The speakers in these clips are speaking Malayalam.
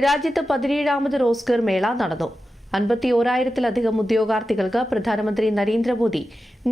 രാജ്യത്ത് പതിനേഴാമത് റോസ്കർ മേള നടന്നു. അൻപത്തി ഓരായിരത്തിലധികം ഉദ്യോഗാർത്ഥികൾക്ക് പ്രധാനമന്ത്രി നരേന്ദ്രമോദി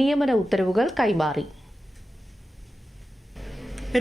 നിയമന ഉത്തരവുകൾ കൈമാറി.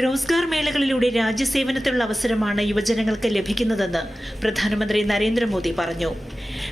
റോസ്ഗാർ മേളകളിലൂടെ രാജ്യസേവനത്തിനുള്ള അവസരമാണ് യുവജനങ്ങൾക്ക് ലഭിക്കുന്നതെന്ന് പ്രധാനമന്ത്രി നരേന്ദ്രമോദി പറഞ്ഞു.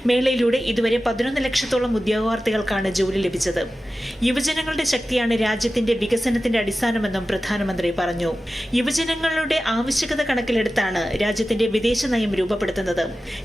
മേളയിലൂടെ ഇതുവരെ പതിനൊന്ന് ലക്ഷത്തോളം ഉദ്യോഗാർത്ഥികൾക്കാണ് ജോലി ലഭിച്ചത്. യുവജനങ്ങളുടെ ശക്തിയാണ് രാജ്യത്തിന്റെ വികസനത്തിന്റെ അടിസ്ഥാനമെന്നും പ്രധാനമന്ത്രി പറഞ്ഞു. യുവജനങ്ങളുടെ ആവശ്യകത കണക്കിലെടുത്താണ് രാജ്യത്തിന്റെ വിദേശ നയം രൂപപ്പെടുത്തുന്നത്.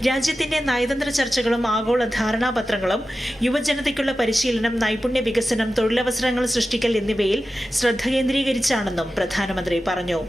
രാജ്യത്തിന്റെ നയതന്ത്ര ചർച്ചകളും ആഗോള ധാരണാപത്രങ്ങളും യുവജനതയ്ക്കുള്ള പരിശീലനം നൈപുണ്യ വികസനം തൊഴിലവസരങ്ങൾ സൃഷ്ടിക്കൽ എന്നിവയിൽ ശ്രദ്ധ കേന്ദ്രീകരിച്ചാണെന്നും പ്രധാനമന്ത്രി പറഞ്ഞു.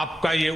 ആപ്കാ യേ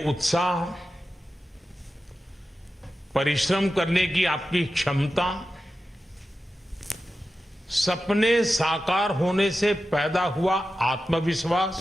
परिश्रम करने की आपकी क्षमता, सपने साकार होने से पैदा हुआ आत्मविश्वास,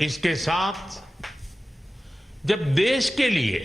इसके साथ जब देश के लिए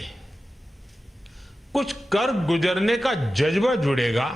कुछ कर गुजरने का जज्बा जुड़ेगा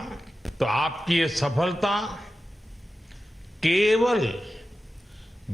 तो आपकी ये सफलता केवल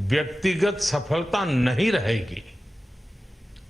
व्यक्तिगत सफलता नहीं रहेगी।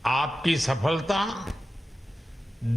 आपकी सफलता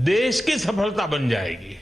देश की सफलता बन जाएगी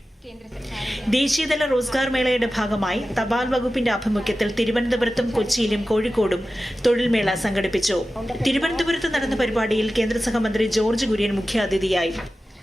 ദേശീയതല റോസ്ഗാർ മേളയുടെ ഭാഗമായി തപാൽ വകുപ്പിന്റെ ആഭിമുഖ്യത്തിൽ തിരുവനന്തപുരത്തും കൊച്ചിയിലും കോഴിക്കോടും തൊഴിൽ മേള സംഘടിപ്പിച്ചു തിരുവനന്തപുരത്ത് നടന്ന പരിപാടിയിൽ കേന്ദ്ര സഹമന്ത്രി ജോർജ് കുര്യൻ മുഖ്യാതിഥിയായി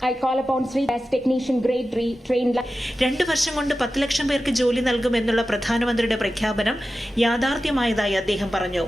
I call upon Sri as technician grade 3 trained li- രണ്ടു വർഷം കൊണ്ട് പത്ത് ലക്ഷം പേർക്ക് ജോലി നൽകുമെന്നുള്ള പ്രധാനമന്ത്രിയുടെ പ്രഖ്യാപനം യാഥാർത്ഥ്യമായതായി അദ്ദേഹം പറഞ്ഞു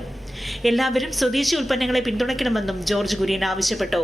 എല്ലാവരും സ്വദേശി ഉൽപ്പന്നങ്ങളെ പിന്തുണയ്ക്കണമെന്നും ജോർജ് കുര്യൻ ആവശ്യപ്പെട്ടു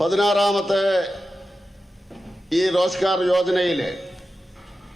പതിനാറാമത്തെ ഈ റോസ്കാർ യോജനയിൽ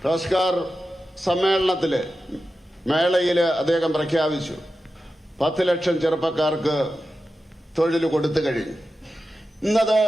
റോസ്കാർ സമ്മേളനത്തിൽ മേളയിൽ അദ്ദേഹം പ്രഖ്യാപിച്ചു. പത്ത് ലക്ഷം ചെറുപ്പക്കാർക്ക് തൊഴിൽ കൊടുത്തു കഴിഞ്ഞു. ഇന്നത്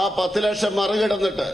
ആ പത്ത് ലക്ഷം മറികടന്നിട്ട്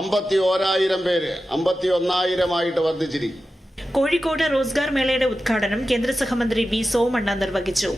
അമ്പത്തി ഓരായിരം പേര് അമ്പത്തി ഒന്നായിരമായിട്ട് വർദ്ധിച്ചിരിക്കും കോഴിക്കോട് റോസ്ഗാർ മേളയുടെ ഉദ്ഘാടനം കേന്ദ്ര സഹമന്ത്രി വി സോമണ്ണ നിർവഹിച്ചു.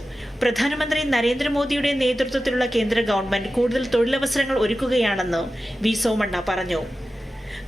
പ്രധാനമന്ത്രി നരേന്ദ്രമോദിയുടെ നേതൃത്വത്തിലുള്ള കേന്ദ്ര ഗവൺമെന്റ് കൂടുതൽ തൊഴിലവസരങ്ങൾ ഒരുക്കുകയാണെന്ന് വി സോമണ്ണ പറഞ്ഞു.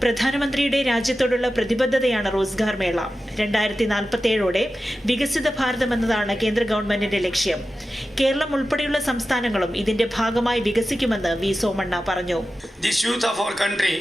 പ്രധാനമന്ത്രിയുടെ രാജ്യത്തോടുള്ള പ്രതിബദ്ധതയാണ് റോസ്ഗാർ മേള. രണ്ടായിരത്തി നാൽപ്പത്തിയേഴോടെ വികസിത ഭാരതം എന്നതാണ് കേന്ദ്ര ഗവൺമെന്റിന്റെ ലക്ഷ്യം. കേരളം ഉൾപ്പെടെയുള്ള സംസ്ഥാനങ്ങളും ഇതിന്റെ ഭാഗമായി വികസിക്കുമെന്ന് വി സോമണ്ണ പറഞ്ഞു. Youth of our country,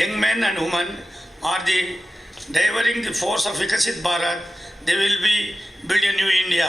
young men and women, are the delivering the force of Viksit Bharat they will be build a new India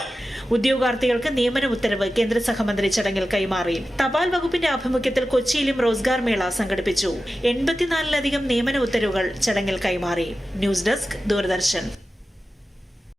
ഉദ്യോഗാർത്ഥികൾക്ക് നിയമന ഉത്തരവ് കേന്ദ്ര സഹമന്ത്രി ചടങ്ങിൽ കൈമാറി. തപാൽ വകുപ്പിന്റെ ആഭിമുഖ്യത്തിൽ കൊച്ചിയിലും റോസ്ഗാർ മേള സംഘടിപ്പിച്ചു. എൺപത്തിനാലിലധികം നിയമന ഉത്തരവുകൾ ചടങ്ങിൽ കൈമാറി. News desk Doordarshan.